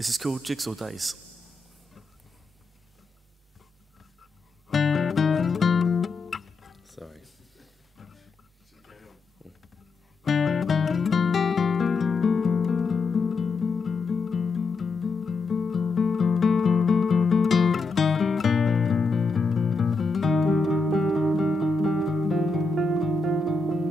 This is called Jigsaw Days.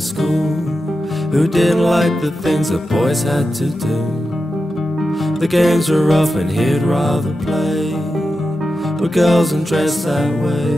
School who didn't like the things that boys had to do. The games were rough and he'd rather play with girls and dress that way.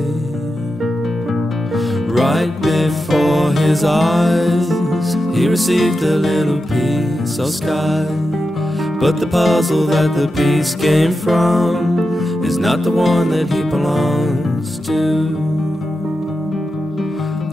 Right before his eyes, he received a little piece of sky. But the puzzle that the piece came from is not the one that he belongs to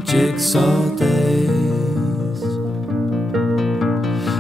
jigsaw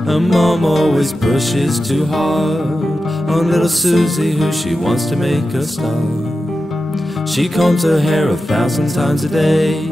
And mom always pushes too hard on little Susie, who she wants to make a star. She combs her hair a thousand times a day,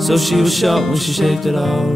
so she was shocked when she shaved it all.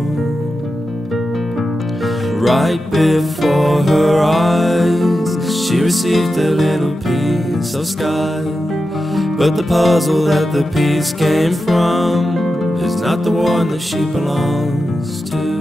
Right before her eyes, she received a little piece of sky. But the puzzle that the piece came from is not the one that she belongs to.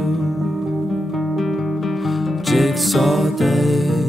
Jigsaw days.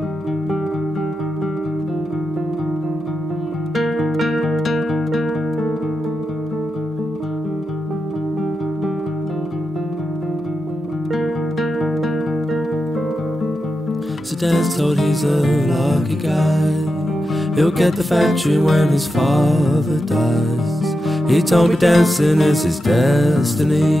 So Dad's told he's a lucky guy. He'll get the factory when his father dies. He told me dancing is his destiny.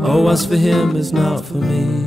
Oh, what's for him is not for me.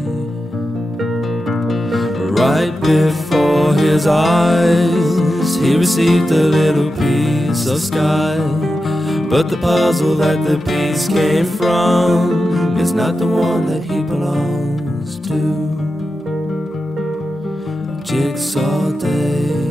Right before his eyes, he received a little piece of sky. But the puzzle that the piece came from is not the one that he belongs to jigsaw day.